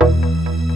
This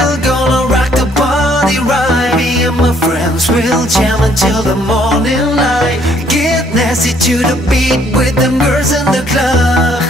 we're gonna rock the party right. Me and my friends will jam until the morning light. Get nasty to the beat with them girls in the club.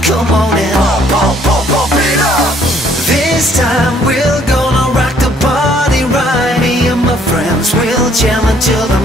Come on and pump, pump, pump, pump it up. This time we're gonna rock the party right. Me and my friends will jam until the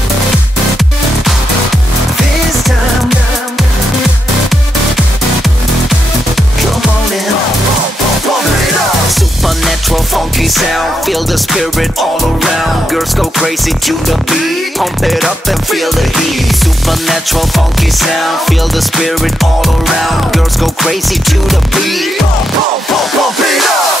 sound, feel the spirit all around. Girls go crazy to the beat, pump it up and feel the heat. Supernatural funky sound, feel the spirit all around. Girls go crazy to the beat. Bump, bump, bump, bump it up.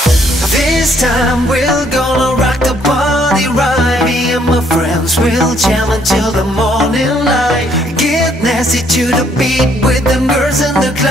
This time we're gonna rock the party right. Me and my friends will jam until the morning light. Get nasty to the beat with them girls in the club.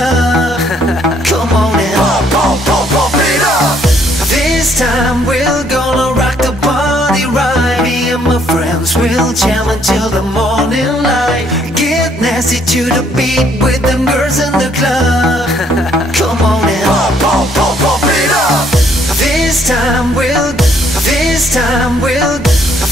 Friends will jam until the morning light. Get nasty to the beat with them girls in the club. Come on and pump, pump, pump, pump it up. This time we'll, this time we'll,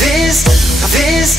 this, this,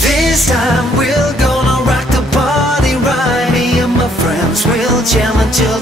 this time we're gonna rock the party right. Me and my friends will jam until